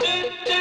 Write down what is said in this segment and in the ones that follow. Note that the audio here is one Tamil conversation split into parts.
Música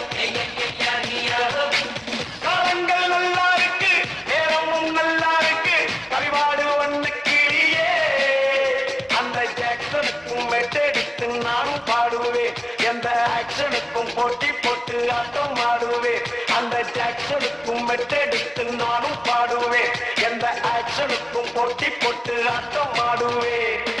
ஆக்ஷனுக்கும் மெட்டடித்து நானும் பாடுவேன் எந்த ஆக்ஷனுக்கும் போட்டி போட்டு ஆட்டம் ஆடுவேன் அந்த ஜாக்ஷனுக்கும் மெட்டடித்து நானும் பாடுவேன் எந்த ஆக்ஷனுக்கும் போட்டி போட்டு ஆட்டம் ஆடுவேன்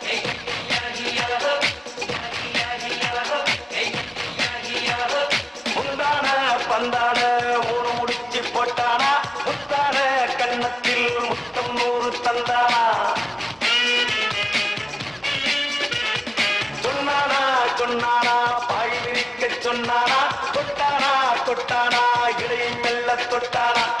தொட்டானா? இடையை மெல்ல தொட்டானா?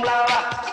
blava.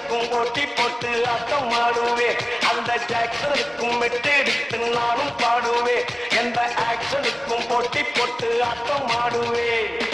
ஜாக்சனுக்கும் போட்டி போட்டு ஆட்டம் ஆடுவேன் அந்த ஜாக்சனுக்கும் மெட்டெடுத்து நானும் பாடுவேன் எந்த ஆக்சனுக்கும் போட்டி போட்டு ஆட்டம் ஆடுவேன்